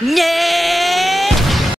Yeah.